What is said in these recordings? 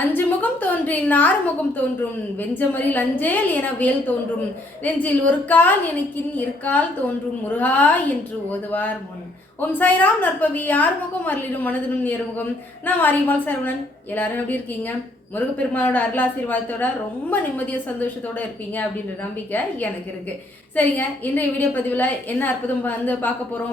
அஞ்சு முகம் தோன்றின் ஆறு முகம் தோன்றும். வெஞ்சமரில் அஞ்சேல் என வேல் தோன்றும். நெஞ்சில் ஒரு கால் எனக்கின் இருக்கால் தோன்றும். முருகா என்று ஓதுவார் முன். ஓம் சாய்ராம் நற்பவி ஆறுமுகம் அருளிடும் மனதிலும் நேர்முகம். நான் அறிவால் சரவணன். எல்லாரும் எப்படி இருக்கீங்க? முருகப்பெருமானோட அருளாசீர்வாதத்தோட ரொம்ப நிம்மதியாக சந்தோஷத்தோட இருப்பீங்க அப்படின்ற நம்பிக்கை எனக்கு இருக்குது சரிங்க இன்றைய வீடியோ பதிவில் என்ன அற்புதம் வந்து பார்க்க போகிறோம்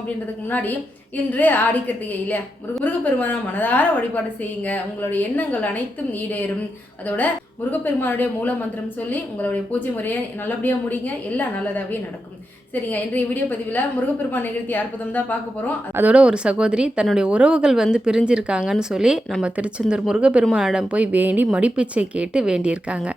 அப்படின்றதுக்கு முன்னாடி இன்று ஆடிக்கட்டிகை முருக முருகப்பெருமானை மனதார வழிபாடு செய்யுங்க. உங்களுடைய எண்ணங்கள் அனைத்தும் ஈடேறும் அதோட முருகப்பெருமானுடைய மூல மந்திரம் சொல்லி உங்களுடைய பூஜை முறையை நல்லபடியாக முடிங்க. எல்லாம் நல்லதாகவே நடக்கும். சரிங்க இன்றைய வீடியோ பதிவில் முருகப்பெருமான் நிகழ்த்தி அற்புதம் தான் பார்க்க போகிறோம் அதோட ஒரு சகோதரி தன்னுடைய உறவுகள் வந்து பிரிஞ்சிருக்காங்கன்னு சொல்லி நம்ம திருச்செந்தூர் முருகப்பெருமானிடம் போய் வேண்டி மடிப்பிச்சை கேட்டு வேண்டியிருக்காங்க.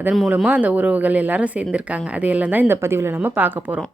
அதன் மூலமாக அந்த உறவுகள் எல்லாரும் சேர்ந்திருக்காங்க. அது எல்லாம் தான் இந்த பதிவில் நம்ம பார்க்க போகிறோம்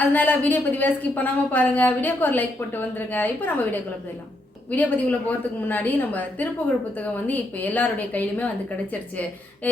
அதனால வீடியோ பதிவை ஸ்கிப் பண்ணாமல் பாருங்கள் வீடியோக்கு ஒரு லைக் போட்டு வந்துருங்க. இப்போ நம்ம வீடியோக்குள்ளே போயிடலாம். வீடியோ பதிவுக்குள்ளே போகிறதுக்கு முன்னாடி நம்ம திருப்புகழ் புத்தகம் வந்து இப்போ எல்லாருடைய கையிலுமே வந்து கிடைச்சிருச்சு.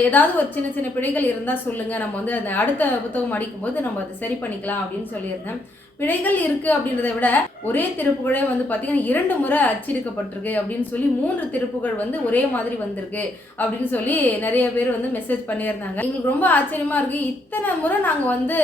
ஏதாவது ஒரு சின்ன சின்ன பிழைகள் இருந்தால் சொல்லுங்கள் நம்ம வந்து அந்த அடுத்த புத்தகம் அடிக்கும்போது நம்ம அதை சரி பண்ணிக்கலாம் அப்படின்னு சொல்லியிருந்தேன். பிழைகள் இருக்கு அப்படின்றத விட ஒரே திருப்புகழே வந்து பார்த்தீங்கன்னா இரண்டு முறை அச்சிருக்கப்பட்டிருக்கு அப்படின்னு சொல்லி மூன்று திருப்புகள் வந்து ஒரே மாதிரி வந்திருக்கு அப்படின்னு சொல்லி நிறைய பேர் வந்து மெசேஜ் பண்ணியிருந்தாங்க. எங்களுக்கு ரொம்ப ஆச்சரியமா இருக்கு. இத்தனை முறை நாங்கள் வந்து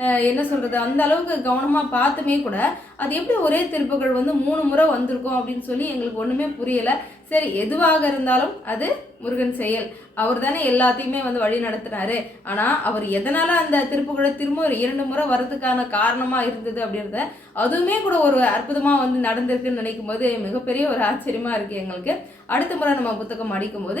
என்ன சொல்றது அந்த அளவுக்கு கவனமாக பார்த்துமே கூட அது எப்படி ஒரே திருப்புகள் வந்து மூணு முறை வந்திருக்கும் அப்படின்னு சொல்லி எங்களுக்கு ஒன்றுமே புரியலை. சரி எதுவாக இருந்தாலும் அது முருகன் செயல். அவர் தானே எல்லாத்தையுமே வந்து வழி நடத்துறாரு. ஆனால் அவர் எதனால அந்த திருப்புகழை திரும்ப ஒரு இரண்டு முறை வர்றதுக்கான காரணமாக இருந்தது அப்படின்றத அதுவுமே கூட ஒரு அற்புதமாக வந்து நடந்திருக்குன்னு நினைக்கும் போது மிகப்பெரிய ஒரு ஆச்சரியமா இருக்கு எங்களுக்கு. அடுத்த முறை நம்ம புத்தகம் அடிக்கும் போது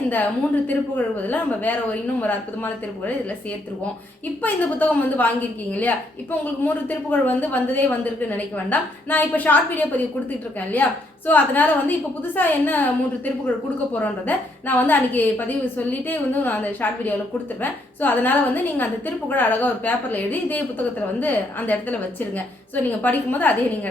இந்த மூன்று திருப்புகழ் பதிலாக நம்ம வேற ஒரு இன்னும் ஒரு அற்புதமான திருப்புகழை இதில் சேர்த்துருவோம். இப்போ இந்த புத்தகம் வந்து வாங்கியிருக்கீங்க இல்லையா? இப்போ உங்களுக்கு மூன்று திருப்புகழ் வந்து வந்ததே வந்திருக்குன்னு நினைக்க வேண்டாம். நான் இப்போ ஷார்ட் வீடியோ பதிவு கொடுத்துட்டு இருக்கேன் இல்லையா? ஸோ அதனால வந்து இப்போ புதுசாக என்ன மூன்று திருப்புகள் கொடுக்க போகிறோன்றத நான் வந்து அன்னைக்கு பதிவு சொல்லிட்டே வந்து நான் அந்த ஷார்ட் வீடியோவில் கொடுத்துருவேன். ஸோ அதனால் வந்து நீங்கள் அந்த திருப்புகழ் அழகாக ஒரு பேப்பரில் எழுதி இதே புத்தகத்தில் வந்து அந்த இடத்துல வச்சுருங்க. ஸோ நீங்கள் படிக்கும்போது அதையே நீங்கள்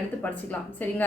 எடுத்து படிச்சுக்கலாம். சரிங்க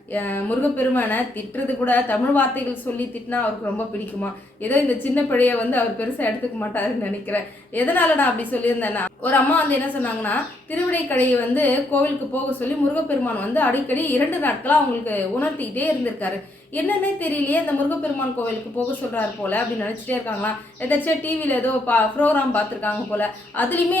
முருகப்பெருமானை திட்டுறது கூட தமிழ் வார்த்தைகள் சொல்லி திட்டினா அவருக்கு ரொம்ப பிடிக்குமா? ஏதோ இந்த சின்ன பிழையை வந்து அவர் பெருசாக எடுத்துக்க மாட்டாருன்னு நினைக்கிறேன். எதனால் நான் அப்படி சொல்லியிருந்தேன்னா ஒரு அம்மா வந்து என்ன சொன்னாங்கன்னா திருவிடைக்கடையை வந்து கோவிலுக்கு போக சொல்லி முருகப்பெருமான் வந்து அடிக்கடி இரண்டு நாட்களாக அவங்களுக்கு உணர்த்திக்கிட்டே இருந்திருக்காரு. என்னன்னே தெரியலையே அந்த முருகப்பெருமான் கோவிலுக்கு போக சொல்கிறாரு போல அப்படின்னு நினச்சிட்டே இருக்காங்களாம். ஏதாச்சும் டிவியில் ஏதோ பா ப்ரோக்ராம் பார்த்துருக்காங்க போல. அதுலேயுமே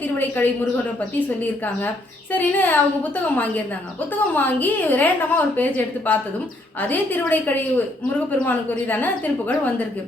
திருவிடைக்கழி முருகனை பற்றி சொல்லியிருக்காங்க. சரின்னு அவங்க புத்தகம் வாங்கியிருந்தாங்க. புத்தகம் வாங்கி ரேண்டமாக ஒரு பேஜ் எடுத்து பார்த்ததும் அதே திருவிடைக்கழி முருகப்பெருமானுக்குரியதான திருப்புகள் வந்திருக்கு.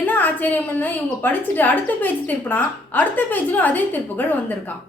என்ன ஆச்சரியம்னு இவங்க படிச்சுட்டு அடுத்த பேஜ் திருப்பினா அடுத்த பேஜிலும் அதே திருப்புகள் வந்திருக்கான்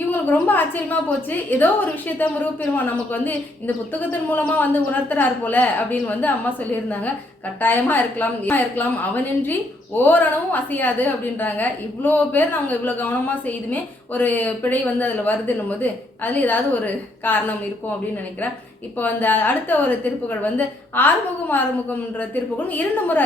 இவங்களுக்கு ரொம்ப ஆச்சரியமாக போச்சு. ஏதோ ஒரு விஷயத்த முருகப்பெருமான் நமக்கு வந்து இந்த புத்தகத்தின் மூலமாக வந்து உணர்த்துறாரு போல அப்படின்னு வந்து அம்மா சொல்லியிருந்தாங்க. கட்டாயமா இருக்கலாம் இருக்கலாம். அவனின்றி ஓரணவும் அசையாது அப்படின்றாங்க. இவ்வளோ பேர் நாங்கள் இவ்வளோ கவனமாக செய்துமே ஒரு பிழை வந்து அதில் வருதுன்னும் போது அதில் ஏதாவது ஒரு காரணம் இருக்கும் அப்படின்னு நினைக்கிறேன். இப்போ அந்த அடுத்த ஒரு திருப்புகள் வந்து ஆறுமுகம் ஆறுமுகம்ன்ற திருப்புகள் இரண்டு முறை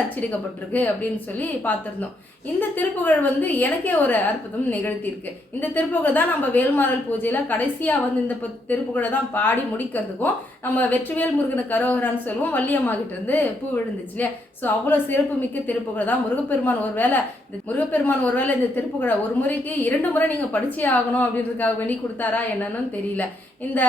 அச்சடிக்கப்பட்டிருக்கு அப்படின்னு சொல்லி பார்த்துருந்தோம். இந்த திருப்புகள் வந்து எனக்கே ஒரு அற்புதம் நிகழ்த்தியிருக்கு. இந்த திருப்புகள் தான் நம்ம வேல்மாறல் பூஜையில் கடைசியாக வந்து இந்த திருப்புகளை தான் பாடி முடிக்கிறதுக்கும் நம்ம வெற்றிவேல் முருகனை கரோகரான்னு சொல்லுவோம். வள்ளியம்மா கிட்ட இருந்து பூ விழுந்துச்சு இல்லையா? ஸோ அவ்வளோ சிறப்பு மிக்க திருப்புகளை தான். முருகப்பெருமான் ஒருவேளை இந்த முருகப்பெருமான் ஒரு வேளை இந்த திருப்புகளை ஒரு முறைக்கு இரண்டு முறை நீங்கள் படிச்சே ஆகணும் அப்படின்றதுக்காக வெளி கொடுத்தாரா என்னன்னு தெரியல. இந்த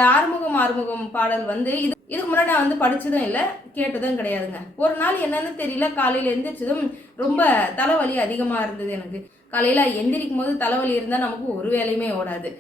ஆறுமுகம் ஆறுமுகம் பாடல் வந்து இது இதுக்கு முன்னாடி நான் வந்து படித்ததும் இல்லை கேட்டதும் கிடையாதுங்க. ஒரு நாள் என்னன்னு தெரியல காலையில் எந்திரிச்சதும் ரொம்ப தலைவலி அதிகமாக இருந்தது எனக்கு. காலையில் எந்திரிக்கும் போது தலைவலி இருந்தால் நமக்கு ஒரு வேலையுமே ஓடாது.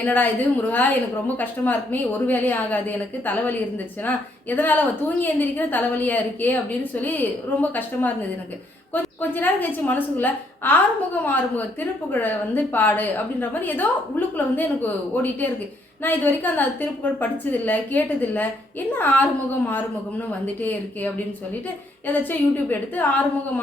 என்னடா இது முருகா எனக்கு ரொம்ப கஷ்டமாக இருக்குமே ஒரு வேலையும் ஆகாது. எனக்கு தலைவலி இருந்துச்சுன்னா எதனால் அவள் தூங்கி எந்திரிக்கிற தலைவலியாக இருக்கே அப்படின்னு சொல்லி ரொம்ப கஷ்டமாக இருந்தது எனக்கு. கொஞ்ச கொஞ்ச நேரம் கழிச்சு மனசுக்குள்ள ஆறுமுகம் ஆறுமுகம் திருப்புகழை வந்து பாடு அப்படின்ற மாதிரி ஏதோ உள்ளுக்குள்ளே வந்து எனக்கு ஓடிட்டே இருக்குது நான் இது வரைக்கும் அந்த திருப்புகழ் படித்ததில்லை கேட்டதில்லை. என்ன ஆறுமுகம் ஆறுமுகம்னு வந்துட்டே இருக்கே அப்படின்னு சொல்லிட்டு ஏதாச்சும் யூடியூப் எடுத்து ஆறுமுகம்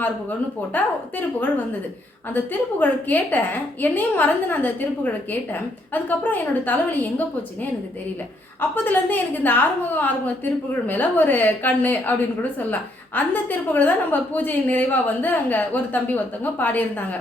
ஆறுமுகம்னு போட்டால் திருப்புகழ் வந்தது. அந்த திருப்புகழ் கேட்டேன். என்னையும் மறந்து நான் அந்த திருப்புகழை கேட்டேன். அதுக்கப்புறம் என்னோட தலைவலி எங்கே போச்சுன்னே எனக்கு தெரியல. அப்போதுலேருந்து எனக்கு இந்த ஆறுமுகம் ஆறுமுக திருப்புகழ் மேலே ஒரு கண்ணு அப்படின்னு கூட சொல்லலாம். அந்த திருப்புகளை தான் நம்ம பூஜை நிறைவாக வந்து அங்கே ஒரு தம்பி ஒருத்தவங்க பாடியிருந்தாங்க.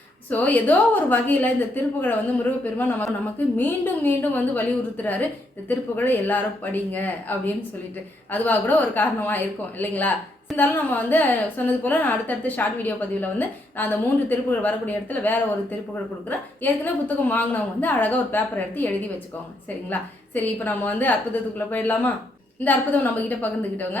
ஸோ ஏதோ ஒரு வகையில் இந்த திருப்புகழை வந்து முருகப்பெருமான் நம்ம நமக்கு மீண்டும் மீண்டும் வந்து வலியுறுத்துறாரு. இந்த திருப்புகழை எல்லாரும் படிங்க அப்படின்னு சொல்லிட்டு. அதுவாக கூட ஒரு காரணமாக இருக்கும் இல்லைங்களா? இருந்தாலும் நம்ம வந்து சொன்னது போல் நான் அடுத்தடுத்த ஷார்ட் வீடியோ பதிவில் வந்து நான் அந்த மூன்று திருப்புகள் வரக்கூடிய இடத்துல வேற ஒரு திருப்புகள் கொடுக்குறேன். ஏற்கனவே புத்தகம் வாங்கினவங்க வந்து அழகாக ஒரு பேப்பர் எடுத்து எழுதி வச்சுக்கோங்க. சரிங்களா? சரி இப்போ நம்ம வந்து அற்புதத்துக்குள்ளே போயிடலாமா? இந்த அற்புதம் நம்ம கிட்ட பகிர்ந்துக்கிட்டவங்க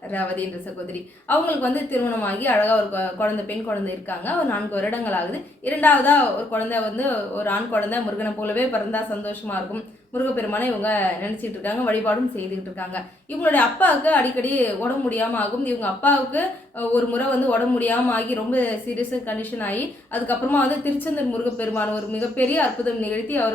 ரேவதி என்ற சகோதரி. அவங்களுக்கு வந்து திருமணமாகி அழகாக ஒரு கொ- குழந்தை பெண் குழந்தை இருக்காங்க. ஒரு நான்கு வருடங்கள் ஆகுது இரண்டாவதாக ஒரு குழந்தை வந்து ஒரு ஆண் குழந்தை முருகனை போலவே பிறந்தா சந்தோஷமா இருக்கும். முருகப்பெருமானை இவங்க நினைச்சிட்டு இருக்காங்க வழிபாடும் செய்துக்கிட்டு இருக்காங்க. இவங்களுடைய அப்பாவுக்கு அடிக்கடி உடம்பு முடியாமல் ஆகும். இவங்க அப்பாவுக்கு ஒரு முறை வந்து உடம்பு முடியாமல் ஆகி ரொம்ப சீரியஸ் கண்டிஷன் ஆகி அதுக்கப்புறமா வந்து திருச்செந்தூர் முருகப்பெருமான் ஒரு மிகப்பெரிய அற்புதம் நிகழ்த்தி அவர்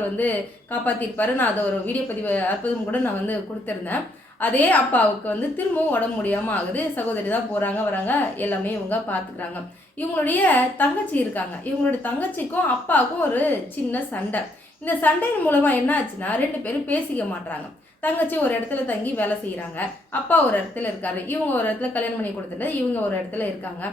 வந்து காப்பாற்றிருப்பாரு நான் அதை ஒரு வீடியோ பதிவு அற்புதம் கூட நான் வந்து கொடுத்துருந்தேன். அதே அப்பாவுக்கு வந்து திரும்பவும் உடம்பு முடியாமல் ஆகுது. சகோதரி தான் போகிறாங்க வராங்க. எல்லாமே இவங்க பார்த்துக்கிறாங்க இவங்களுடைய தங்கச்சி இருக்காங்க. இவங்களுடைய தங்கச்சிக்கும் அப்பாவுக்கும் ஒரு சின்ன சண்டை. இந்த சண்டையின் மூலமாக என்ன ஆச்சுன்னா ரெண்டு பேரும் பேசிக்க மாட்றாங்க. தங்கச்சி ஒரு இடத்துல தங்கி வேலை செய்கிறாங்க அப்பா ஒரு இடத்துல இருக்காரு. இவங்க ஒரு இடத்துல கல்யாணம் பண்ணி கொடுத்துட்டு இவங்க ஒரு இடத்துல இருக்காங்க.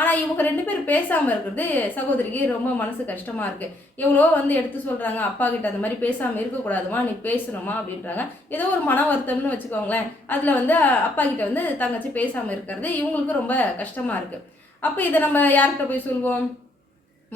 ஆனால் இவங்க ரெண்டு பேரும் பேசாமல் இருக்கிறது சகோதரிக்கு ரொம்ப மனசு கஷ்டமாக இருக்குது எவ்வளோ வந்து எடுத்து சொல்கிறாங்க அப்பா கிட்ட அந்த மாதிரி பேசாமல் இருக்கக்கூடாதுமா நீ பேசணுமா அப்படின்றாங்க. ஏதோ ஒரு மன வருத்தம்னு வச்சுக்கோங்களேன். அதில் வந்து அப்பா கிட்ட வந்து தங்கச்சி பேசாமல் இருக்கிறது இவங்களுக்கு ரொம்ப கஷ்டமாக இருக்குது அப்போ இதை நம்ம யார்கிட்ட போய் சொல்வோம்?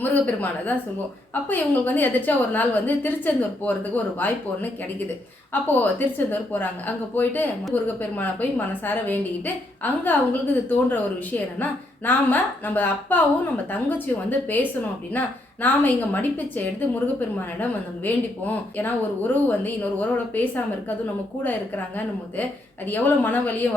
முருகப்பெருமானை தான் சொல்லுவோம் அப்போ இவங்களுக்கு வந்து எதிர்த்தா ஒரு நாள் வந்து திருச்செந்தூர் போகிறதுக்கு ஒரு வாய்ப்பு ஒன்று கிடைக்குது. அப்போது திருச்செந்தூர் போகிறாங்க அங்கே போயிட்டு முருகப்பெருமானை போய் மனசார வேண்டிக்கிட்டு அங்கே அவங்களுக்கு இது தோன்ற ஒரு விஷயம் என்னன்னா நாம் நம்ம அப்பாவும் நம்ம தங்கச்சியும் வந்து பேசணும் அப்படின்னா நாம் இங்கே மடிப்பிச்சை எடுத்து முருகப்பெருமானிடம் வந்து வேண்டிப்போம். ஏன்னா ஒரு உறவு வந்து இன்னொரு உறவோட பேசாமல் இருக்கு அதுவும் நம்ம கூட இருக்கிறாங்கன்னும் போது அது எவ்வளோ மனவலியும்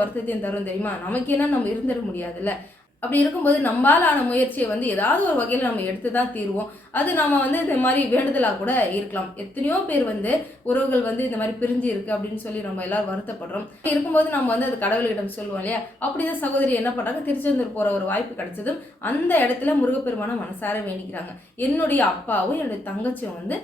வருத்தத்தையும் தரும் தெரியுமா? நமக்கு என்ன நம்ம இருந்துட முடியாதுல்ல. அப்படி இருக்கும்போது நம்மால் முயற்சியை வந்து ஏதாவது ஒரு வகையில் நம்ம எடுத்து தான் தீருவோம். அது நம்ம வந்து இந்த மாதிரி வேண்டுதலாக கூட இருக்கலாம். எத்தனையோ பேர் வந்து உறவுகள் வந்து இந்த மாதிரி பிரிஞ்சு இருக்கு அப்படின்னு சொல்லி நம்ம எல்லாரும் வருத்தப்படுறோம். இருக்கும்போது நம்ம வந்து அது கடவுளிடம் சொல்லுவோம் இல்லையா? அப்படிதான் சகோதரி என்ன பண்ணுறாங்க திருச்செந்தூர் போகிற ஒரு வாய்ப்பு கிடைச்சதும் அந்த இடத்துல முருகப்பெருமான மனசார வேண்டிக்கிறாங்க. என்னுடைய அப்பாவும் என்னுடைய தங்கச்சியும் வந்து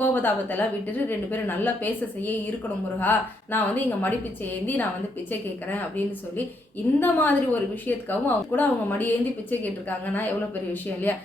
கோபதாபத்தெல்லாம் விட்டுட்டு ரெண்டு பேரும் நல்லா பேச செய்ய இருக்கணும் முருகா. நான் வந்து இங்கே மடிப்பிச்சை ஏந்தி நான் வந்து பிச்சை கேட்குறேன் அப்படின்னு சொல்லி இந்த மாதிரி ஒரு விஷயத்துக்காகவும் அவங்க கூட அவங்க மடியேந்தி பிச்சை கேட்டிருக்காங்கன்னா எவ்வளோ பெரிய விஷயம் இல்லையா?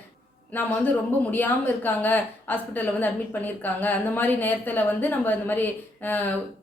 நாம் வந்து ரொம்ப முடியாமல் இருக்காங்க. ஹாஸ்பிட்டலில் வந்து அட்மிட் பண்ணியிருக்காங்க. அந்த மாதிரி நேரத்தில் வந்து நம்ம இந்த மாதிரி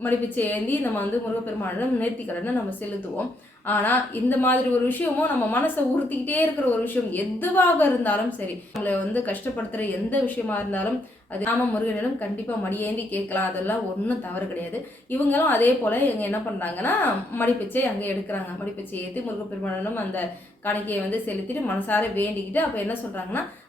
மடிப்பிச்சை ஏந்தி நம்ம வந்து முருகப்பெருமானிடம் நேர்த்திக்கடனை நம்ம செலுத்துவோம். ஆனால் இந்த மாதிரி ஒரு விஷயமும் நம்ம மனசை உறுத்திக்கிட்டே இருக்கிற ஒரு விஷயம் எதுவாக இருந்தாலும் சரி நம்மளை வந்து கஷ்டப்படுத்துகிற எந்த விஷயமா இருந்தாலும் அது நாம முருகனிடம் கண்டிப்பாக மடியேந்தி கேட்கலாம். அதெல்லாம் ஒன்றும் தவறு கிடையாது. இவங்களும் அதே போல் இவங்க என்ன பண்ணுறாங்கன்னா மடிப்பிச்சை அங்கே எடுக்கிறாங்க. மடிப்பிச்சை ஏற்றி முருகப்பெருமானும் அந்த காணிக்கையை வந்து செலுத்திட்டு மனசார வேண்டிக்கிட்டு அப்போ என்ன சொல்கிறாங்கன்னா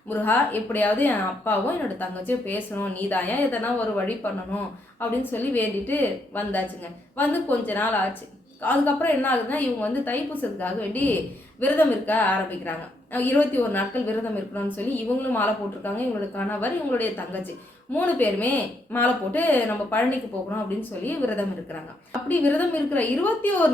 முருகா எப்படியாவது என் அப்பாவும் என்னோட தங்கச்சியும் பேசணும். நீதாயா எதனா ஒரு வழி பண்ணணும்? அப்படின்னு சொல்லி வேண்டிட்டு வந்தாச்சுங்க. வந்து கொஞ்ச நாள் ஆச்சு. அதுக்கப்புறம் என்ன ஆகுதுன்னா இவங்க வந்து தைப்பூசத்துக்காக வேண்டி விரதம் இருக்க ஆரம்பிக்கிறாங்க. இருபத்தி ஒரு நாட்கள் விரதம் இருக்கணும்னு சொல்லி இவங்களும் மாலை போட்டிருக்காங்க. இவங்களோட கணவர் இவங்களுடைய தங்கச்சி மூணு பேருமே மாலை போட்டு நம்ம பழனிக்கு போகணும் அப்படின்னு சொல்லி விரதம் இருக்கிறாங்க. அப்படி விரதம் இருக்கிற இருபத்தி ஒரு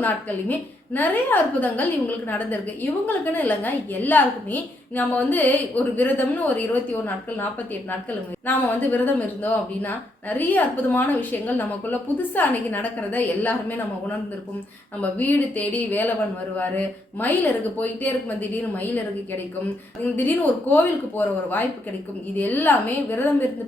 நாட்கள்லையுமே நிறைய அற்புதங்கள் இவங்களுக்கு நடந்திருக்கு. இவங்களுக்குன்னு இல்லைங்க எல்லாருக்குமே நம்ம வந்து ஒரு விரதம்னு ஒரு இருபத்தி ஒரு நாட்கள் நாற்பத்தி எட்டு நாட்கள் நாம் வந்து விரதம் இருந்தோம் அப்படின்னா நிறைய அற்புதமான விஷயங்கள் நமக்குள்ளே புதுசாக அன்னைக்கு நடக்கிறத எல்லாருமே நம்ம உணர்ந்திருப்போம். நம்ம வீடு தேடி வேலவன் வருவார். மயிலருக்கு போயிட்டே இருக்கும் திடீர்னு மயிலருக்கு கிடைக்கும். திடீர்னு ஒரு கோவிலுக்கு போகிற ஒரு வாய்ப்பு கிடைக்கும். இது எல்லாமே விரதம் இருந்து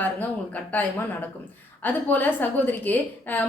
பாருங்கள் உங்களுக்கு கட்டாயமாக நடக்கும். அதுபோல் சகோதரிக்கு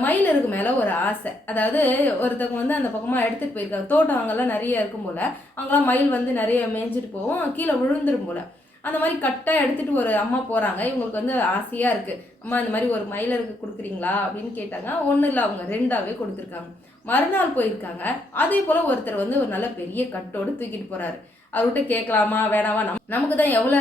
மயிலருக்கு மேலே ஒரு ஆசை. அதாவது ஒருத்தவங்க வந்து அந்த பக்கமாக எடுத்துகிட்டு போயிருக்காங்க. தோட்டம் அங்கெல்லாம் நிறைய இருக்கும் போல். அங்கெல்லாம் மயில் வந்து நிறைய மேய்ஞ்சிட்டு போகும். கீழே விழுந்துரும் போல். அந்த மாதிரி கட்டாக எடுத்துகிட்டு ஒரு அம்மா போகிறாங்க இவங்களுக்கு வந்து ஆசையாக இருக்குது அம்மா இந்த மாதிரி ஒரு மயிலருக்கு கொடுக்குறீங்களா? அப்படின்னு கேட்டாங்க. ஒன்றும் இல்லை. அவங்க ரெண்டாவே கொடுத்துருக்காங்க. மறுநாள் போயிருக்காங்க. அதே போல் ஒருத்தர் வந்து ஒரு நல்ல பெரிய கட்டோடு தூக்கிட்டு போகிறாரு அவர்கிட்ட கேட்கலாமா வேணாமா? நம் நமக்கு தான் எவ்வளோ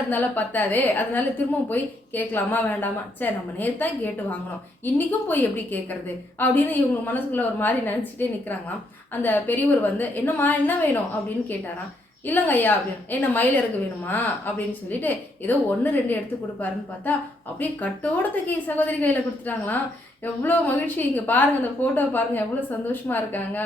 இருந்தாலும் பத்தாதே. அதனால திரும்பவும் போய் கேட்கலாமா வேண்டாமா? சரி நம்ம நேற்று தான் கேட்டு வாங்கினோம் இன்றைக்கும் போய் எப்படி கேட்குறது? அப்படின்னு இவங்க மனசுக்குள்ளே ஒரு மாதிரி நினச்சிட்டே நிற்கிறாங்களாம் அந்த பெரியவர் வந்து என்னம்மா என்ன வேணும்? அப்படின்னு கேட்டாராம். இல்லைங்க ஐயா அப்படின்னு. என்ன மயில் இறகு வேணுமா? அப்படின்னு சொல்லிட்டு ஏதோ ஒன்று ரெண்டு எடுத்து கொடுப்பாருன்னு பார்த்தா அப்படியே கட்டோட தூக்கி சகோதரி கையில் கொடுத்துட்டாங்களாம். எவ்வளோ மகிழ்ச்சி. இங்கே பாருங்கள் அந்த ஃபோட்டோ பாருங்கள் எவ்வளோ சந்தோஷமாக இருக்காங்க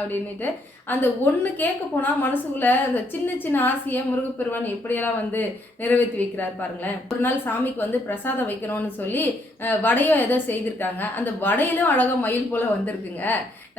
அப்படின்னுட்டு அந்த ஒன்று கேட்க போனால் மனசுக்குள்ள அந்த சின்ன சின்ன ஆசையை முருகப்பெருமான் எப்படியெல்லாம் வந்து நிறைவேற்றி வைக்கிறார் பாருங்களேன். ஒரு நாள் சாமிக்கு வந்து பிரசாதம் வைக்கணும்னு சொல்லி வடையும் ஏதோ செய்திருக்காங்க. அந்த வடையிலும் அழகாக மயில் போல் வந்திருக்குங்க.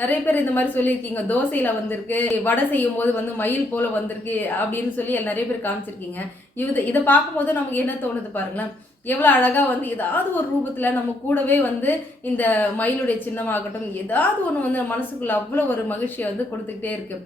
நிறைய பேர் இந்த மாதிரி சொல்லியிருக்கீங்க. தோசையில வந்திருக்கு வடை செய்யும் போது வந்து மயில் போல வந்திருக்கு அப்படின்னு சொல்லி நிறைய பேர் காமிச்சிருக்கீங்க. இது இதை பார்க்கும்போது நமக்கு என்ன தோணுது பாருங்களேன். எவ்வளோ அழகாக வந்து ஏதாவது ஒரு ரூபத்தில் நம்ம கூடவே வந்து இந்த மயிலுடைய சின்னமாகட்டும் ஏதாவது ஒன்று வந்து மனசுக்குள்ள அவ்வளோ ஒரு மகிழ்ச்சியை வந்து கொடுத்துக்கிட்டே இருக்கு.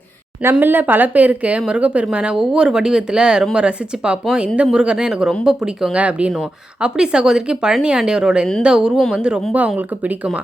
நம்மள பல பேருக்கு முருகப்பெருமானை ஒவ்வொரு வடிவத்தில் ரொம்ப ரசித்து பார்ப்போம். இந்த முருகர்னா எனக்கு ரொம்ப பிடிக்குங்க அப்படின்னுவோம். அப்படி சகோதரிக்கு பழனி ஆண்டியவரோட இந்த உருவம் வந்து ரொம்ப அவங்களுக்கு பிடிக்குமா?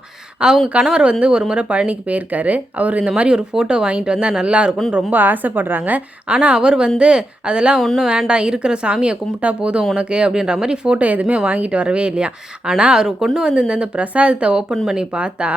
அவங்க கணவர் வந்து ஒரு முறை பழனிக்கு போயிருக்காரு. அவர் இந்த மாதிரி ஒரு ஃபோட்டோ வாங்கிட்டு வந்தால் நல்லா இருக்கும்னு ரொம்ப ஆசைப்படுறாங்க. ஆனால் அவர் வந்து அதெல்லாம் ஒன்றும் வேண்டாம். இருக்கிற சாமியை கும்பிட்டா போதும் உனக்கு அப்படின்ற மாதிரி ஃபோட்டோ எதுவுமே வாங்கிட்டு வரவே இல்லையா? ஆனால் அவர் கொண்டு வந்து இந்த பிரசாதத்தை ஓப்பன் பண்ணி பார்த்தா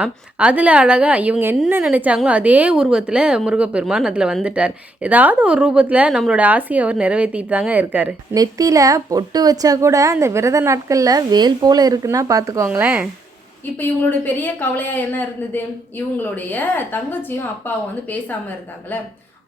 அதில் அழகாக இவங்க என்ன நினைச்சாங்களோ அதே உருவத்தில் முருகப்பெருமான் அதில் வந்துட்டார். ஏதாவது ஒரு ரூபத்தில் நம்மளோட ஆசையை அவர் நிறைவேற்றிட்டு தாங்க இருக்கார். நெத்தியில் பொட்டு வச்சா கூட அந்த விரத நாட்களில் வேல் போல இருக்குன்னா பார்த்துக்கோங்களேன். இப்போ இவங்களுடைய பெரிய கவலையாக என்ன இருந்தது? இவங்களுடைய தங்கச்சியும் அப்பாவும் வந்து பேசாமல் இருந்தாங்களே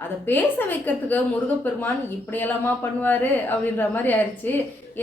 அதை பேச வைக்கிறதுக்கு முருகப்பெருமான் இப்படியெல்லாமா பண்ணுவார் அப்படின்ற மாதிரி ஆயிடுச்சு.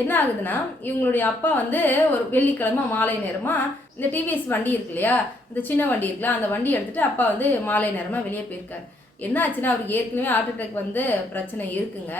என்ன ஆகுதுன்னா இவங்களுடைய அப்பா வந்து ஒரு வெள்ளிக்கிழமை மாலை நேரமாக இந்த டிவிஎஸ் வண்டி இருக்கு இல்லையா? இந்த சின்ன வண்டி இருக்குல்ல அந்த வண்டி எடுத்துட்டு அப்பா வந்து மாலை நேரமாக வெளியே போயிருக்காரு. என்ன ஆச்சுன்னா அவருக்கு ஏற்கனவே ஹார்ட் அட்டாக் வந்து பிரச்சனை இருக்குங்க.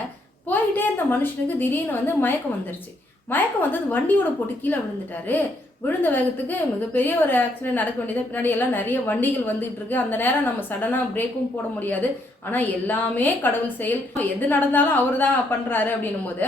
போயிட்டே இருந்த மனுஷனுக்கு திடீர்னு வந்து மயக்கம் வந்துருச்சு. மயக்கம் வந்தது வண்டியோட போட்டு கீழே விழுந்துட்டாரு. விழுந்த வேகத்துக்கு மிகப்பெரிய ஒரு ஆக்சிடென்ட் நடக்க வேண்டியது. பின்னாடி எல்லாம் நிறைய வண்டிகள் வந்துகிட்டு இருக்கு. அந்த நேரம் நம்ம சடனாக பிரேக்கும் போட முடியாது. ஆனால் எல்லாமே கடவுள் செயல். எது நடந்தாலும் அவர் தான் பண்ணுறாரு அப்படின்னும் போது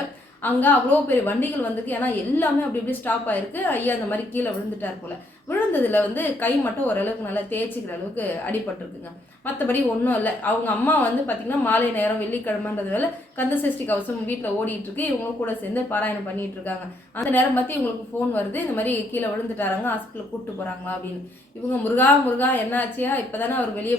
அங்கே அவ்வளோ பெரிய வண்டிகள் வந்திருக்கு. ஏன்னா எல்லாமே அப்படி இப்படி ஸ்டாப் ஆயிருக்கு. ஐயா அந்த மாதிரி கீழே விழுந்துட்டார் போல். விழுந்ததில் வந்து கை மட்டும் ஓரளவுக்கு நல்லா தேய்ச்சிக்கிற அளவுக்கு அடிபட்டிருக்குங்க. மற்றபடி ஒன்றும் இல்லை. அவங்க அம்மா வந்து பார்த்திங்கன்னா மாலை நேரம் வெள்ளிக்கிழமைன்றதுனால கந்த சஷ்டி கவசம் வீட்டில் ஓடிட்டு இருக்கு. இவங்களும் கூட சேர்ந்து பாராயணம் பண்ணிட்டு இருக்காங்க. அந்த நேரம் பார்த்து இவங்களுக்கு ஃபோன் வருது. இந்த மாதிரி கீழே விழுந்துட்டாராங்க ஹாஸ்பிட்டலுக்கு கூப்பிட்டு போகிறாங்களா அப்படின்னு. இவங்க முருகா முருகா என்னாச்சியா இப்போ தானே அவர் வெளியே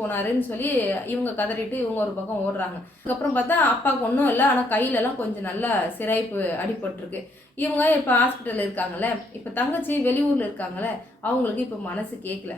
போனாருன்னு சொல்லி இவங்க கதறிட்டு இவங்க ஒரு பக்கம் ஓடுறாங்க. அதுக்கப்புறம் பார்த்தா அப்பாவுக்கு ஒன்றும் இல்லை. ஆனால் கையிலலாம் கொஞ்சம் நல்லா சிராய்ப்பு அடிபட்டிருக்கு. இவங்க இப்போ ஹாஸ்பிட்டலில் இருக்காங்கல்ல இப்போ தங்கச்சி வெளியூரில் இருக்காங்கல்ல அவங்களுக்கு இப்போ மனசு கேட்கல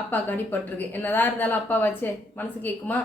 அப்பாவுக்கு அடிபட்டிருக்கு. என்னதான் இருந்தாலும் அப்பா வச்சே மனசு கேட்குமா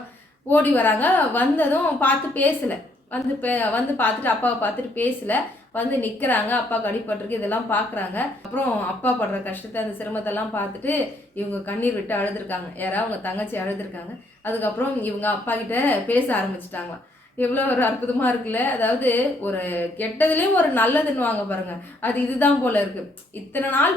ஓடி வராங்க. வந்ததும் பார்த்து பேசலை. வந்து பே வந்து பார்த்துட்டு அப்பாவை பார்த்துட்டு பேசலை. வந்து நிற்கிறாங்க அப்பாவுக்கு அடிபட்டிருக்கு. இதெல்லாம் பார்க்குறாங்க அப்புறம் அப்பா படுற கஷ்டத்தை அந்த சிரமத்தெல்லாம் பார்த்துட்டு இவங்க கண்ணீர் விட்டு அழுதுருக்காங்க. யாராவது அவங்க தங்கச்சி அழுதுருக்காங்க. அதுக்கப்புறம் இவங்க அப்பா கிட்ட பேச ஆரம்பிச்சிட்டாங்களாம். எவ்வளோ ஒரு அற்புதமாக இருக்குல்ல? அதாவது ஒரு கெட்டதுலேயும் ஒரு நல்லதுன்னு வாங்க பாருங்கள் அது இதுதான் போல் இருக்குது இத்தனை நாள்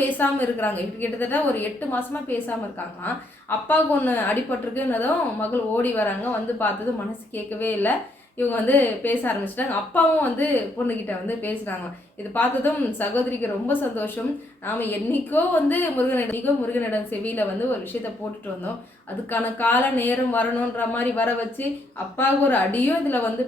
பேசாமல் இருக்கிறாங்க. இப்படி கிட்டத்தட்ட ஒரு எட்டு மாதமாக பேசாமல் இருக்காங்களாம் அப்பாவுக்கு ஒன்று அடிபட்டிருக்குன்னதும் மகள் ஓடி வராங்க. வந்து பார்த்ததும் மனசு கேட்கவே இல்லை. இவங்க வந்து பேச ஆரம்பிச்சிட்டாங்க. அப்பாவும் வந்து பொண்ணுக்கிட்ட வந்து பேசுகிறாங்க இது பார்த்ததும் சகோதரிக்கு ரொம்ப சந்தோஷம். நாம் என்னைக்கோ வந்து முருகனடிக்கோ முருகனிடம் செவியில் வந்து ஒரு விஷயத்த போட்டுட்டு வந்தோம். அதுக்கான கால நேரம் வரணுன்ற மாதிரி வர வச்சு அப்பாவுக்கு ஒரு அடியும் இதில் வந்து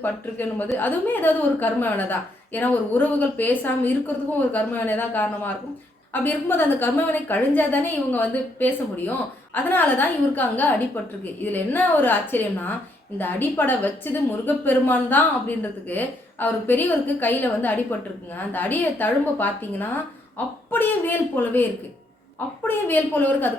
பட்டிருக்குன்னும் போது அதுவுமே ஏதாவது ஒரு கர்ம வேலை தான் ஏன்னா ஒரு உறவுகள் பேசாமல் இருக்கிறதுக்கும் ஒரு கர்ம வேலை தான் காரணமாக இருக்கும். அப்படி இருக்கும்போது அந்த கர்மவினை கழிஞ்சா தானே இவங்க வந்து பேச முடியும். அதனால தான் இவருக்கு அங்கே அடிபட்டிருக்கு. இதில் என்ன ஒரு ஆச்சரியம்னா இந்த அடிப்படை வச்சது முருகப்பெருமான் தான் அப்படின்றதுக்கு அவர் பெரியவருக்கு கையில் வந்து அடிபட்டிருக்குங்க அந்த அடியை தழும்ப பார்த்தீங்கன்னா அப்படியே வேல் போலவே இருக்குது அப்படியே வேல் போலவே இருக்குது அது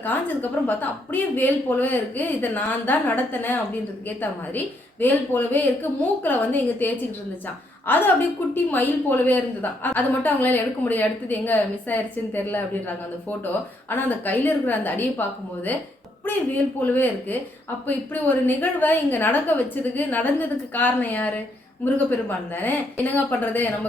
காஞ்சதுக்கப்புறம் பார்த்தா அப்படியே வேல் போலவே இருக்குது இதை நான் தான் நடத்தினேன் அப்படின்றதுக்கு ஏற்ற மாதிரி வேல் போலவே இருக்குது மூக்கில் வந்து இங்கே தேய்ச்சிக்கிட்டு இருந்துச்சான் அது அப்படியே குட்டி மயில் போலவே இருந்துதான் அது மட்டும் அவங்களால எடுக்க முடியாது அடுத்தது எங்கே மிஸ் ஆயிடுச்சுன்னு தெரில அப்படின்றாங்க அந்த ஃபோட்டோ ஆனால் அந்த கையில் இருக்கிற அந்த அடியை பார்க்கும்போது அப்படியே வேல் போலவே இருக்கு. அப்போ இப்படி ஒரு நிகழ்வை இங்கே நடக்க வச்சதுக்கு நடந்ததுக்கு காரணம் யாரு? முருகப்பெருமான் தானே. என்னங்க பண்றது? நம்ம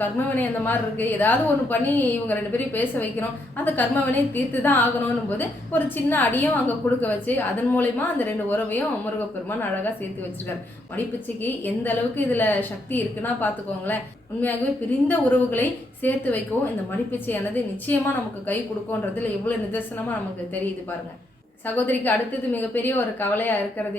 கர்மவினை அந்த மாதிரி இருக்கு. ஏதாவது ஒன்று பண்ணி இவங்க ரெண்டு பேரும் பேச வைக்கிறோம். அந்த கர்மவினை தீர்த்து தான் ஆகணும்னு போது ஒரு சின்ன அடியும் அங்கே கொடுக்க வச்சு அதன் மூலயமா அந்த ரெண்டு உறவையும் முருகப்பெருமான் அழகாக சேர்த்து வச்சிருக்காரு. மடிப்பிச்சைக்கு எந்த அளவுக்கு இதில் சக்தி இருக்குன்னா பார்த்துக்கோங்களேன் உண்மையாகவே பிரிந்த உறவுகளை சேர்த்து வைக்கவும் இந்த மடிப்பிச்சையானது நிச்சயமாக நமக்கு கை கொடுக்கும்ன்றதுல எவ்வளோ நிதர்சனமாக நமக்கு தெரியுது பாருங்கள் சகோதரிக்கு அடுத்தது மிகப்பெரிய ஒரு கவலையா இருக்கிறது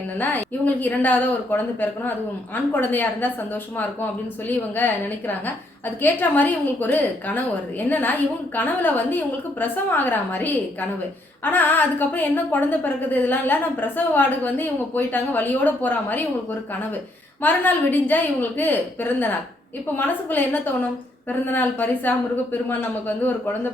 என்னன்னா இவங்களுக்கு இரண்டாவது ஒரு குழந்தை பிறக்கணும். அதுவும் ஆண் குழந்தையா இருந்தா சந்தோஷமா இருக்கும் அப்படின்னு சொல்லி இவங்க நினைக்கிறாங்க. அதுக்கேற்ற மாதிரி இவங்களுக்கு ஒரு கனவு வருது. என்னன்னா இவங்க கனவுல வந்து இவங்களுக்கு பிரசவம் ஆகிற மாதிரி கனவு. ஆனா அதுக்கப்புறம் என்ன குழந்தை பிறக்குது இதெல்லாம் இல்லை. நான் பிரசவ வார்டுக்கு வந்து இவங்க போயிட்டாங்க. வழியோட போற மாதிரி இவங்களுக்கு ஒரு கனவு. மறுநாள் விடிஞ்சா இவங்களுக்கு பிறந்த நாள். இப்போ மனசுக்குள்ள என்ன தோணும்? பிறந்தநாள் பரிசா முருகப்பெருமான் நமக்கு வந்து ஒரு குழந்தை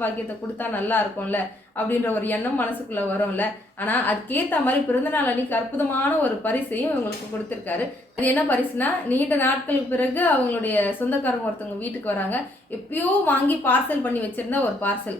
பாக்கியத்தை கொடுத்தா நல்லா இருக்கும்ல அப்படின்ற ஒரு எண்ணம் மனசுக்குள்ளே வரும்ல. ஆனால் அதுக்கேற்ற மாதிரி பிறந்தநாள் அன்னைக்கு அற்புதமான ஒரு பரிசையும் இவங்களுக்கு கொடுத்துருக்காரு. அது என்ன பரிசுனா நீண்ட நாட்களுக்கு பிறகு அவங்களுடைய சொந்தக்காரங்க ஒருத்தவங்க வீட்டுக்கு வராங்க. எப்பயோ வாங்கி பார்சல் பண்ணி வச்சுருந்தா ஒரு பார்சல்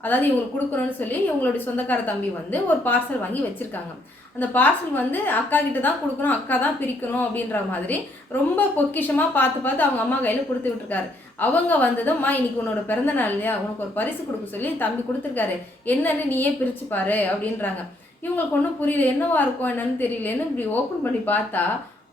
அதாவது இவங்களுக்கு கொடுக்கணும்னு சொல்லி இவங்களுடைய சொந்தக்கார தம்பி வந்து ஒரு பார்சல் வாங்கி வச்சுருக்காங்க. அந்த பார்சல் வந்து அக்கா கிட்ட தான் கொடுக்கணும் அக்கா தான் பிரிக்கணும் அப்படின்ற மாதிரி ரொம்ப பொக்கிஷமாக பார்த்து பார்த்து அவங்க அம்மா கையில் கொடுத்து விட்டுருக்காரு. அவங்க வந்ததும்மா இன்னைக்கு உன்னோட பிறந்த நாள் இல்லையா? உனக்கு ஒரு பரிசு கொடுக்க சொல்லி தம்பி கொடுத்துருக்காரு. என்னன்னு நீயே பிரிச்சு பாரு அப்படின்றாங்க. இவங்களுக்கு ஒன்றும் புரியல என்னவா இருக்கும் என்னன்னு தெரியலன்னு இப்படி ஓப்பன் பண்ணி பார்த்தா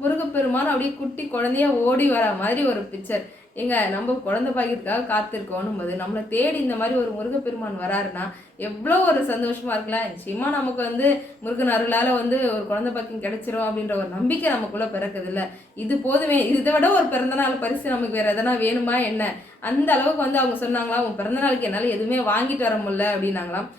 முருகப்பெருமான் அப்படியே குட்டி குழந்தையா ஓடி வர மாதிரி ஒரு பிக்சர் எங்க நம்ம குழந்தை பாக்கியத்துக்காக காத்திருக்கோம் போது நம்மளை தேடி இந்த மாதிரி ஒரு முருகப்பெருமான் வராருன்னா எவ்வளோ ஒரு சந்தோஷமா இருக்கலாம். நிச்சயமா நமக்கு வந்து முருகன் அருளால் வந்து ஒரு குழந்தை பாக்கியம் கிடைச்சிரும் அப்படின்ற ஒரு நம்பிக்கை நமக்குள்ளே பிறக்குது இது போதுமே இதை விட ஒரு பிறந்தநாள் பரிசு நமக்கு வேறு எதனா வேணுமா என்ன? அந்த அளவுக்கு வந்து அவங்க சொன்னாங்களா உன் பிறந்தநாளுக்கு என்னால் எதுவுமே வாங்கிட்டு வர முடியல அப்படின்னாங்களாம்.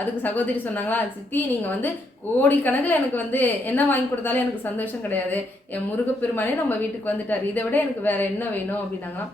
அதுக்கு சகோதரி சொன்னாங்களா சித்தி நீங்கள் வந்து கோடிக்கணக்கில் எனக்கு வந்து என்ன வாங்கி கொடுத்தாலும் எனக்கு சந்தோஷம் கிடையாது. என் முருகப்பெருமானே நம்ம வீட்டுக்கு வந்துட்டார். இதை விட எனக்கு வேறு என்ன வேணும் அப்படின்னாங்களாம்.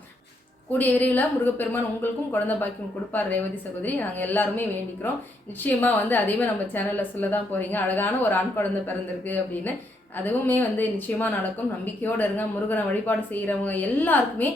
கூடிய விரைவில் முருகப்பெருமான் உங்களுக்கும் குழந்தை பாக்கியம் கொடுப்பார் ரேவதி சகோதரி. நாங்கள் எல்லாருமே வேண்டிக்கிறோம். நிச்சயமாக வந்து அதையுமே நம்ம சேனலில் சொல்ல தான் போகிறீங்க அழகான ஒரு ஆண் குழந்தை பிறந்திருக்கு அப்படின்னு. அதுவுமே வந்து நிச்சயமாக நடக்கும். நம்பிக்கையோடு இருங்க. முருகனை வழிபாடு செய்கிறவங்க எல்லாருக்குமே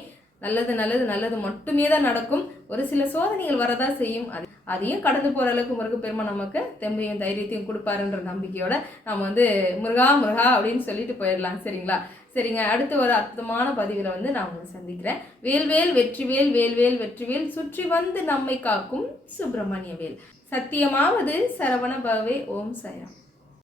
நல்லது நல்லது நல்லது மட்டுமே தான் நடக்கும். ஒரு சில சோதனைகள் வரதான் செய்யும். அது அதையும் கடந்து போகிற அளவுக்கு முருகப்பெருமான் நமக்கு தெம்பையும் தைரியத்தையும் கொடுப்பாருன்ற நம்பிக்கையோட நம்ம வந்து முருகா முருகா அப்படின்னு சொல்லிட்டு போயிடலாம் சரிங்களா? சரிங்க அடுத்து ஒரு அற்புதமான பதிவில் வந்து நான் உங்களை சந்திக்கிறேன். வேல்வேல் வெற்றிவேல் வேல்வேல் வெற்றிவேல் சுற்றி வந்து நம்மை காக்கும் சுப்பிரமணிய வேல். சத்தியமாவது சரவண பவே ஓம் சயம்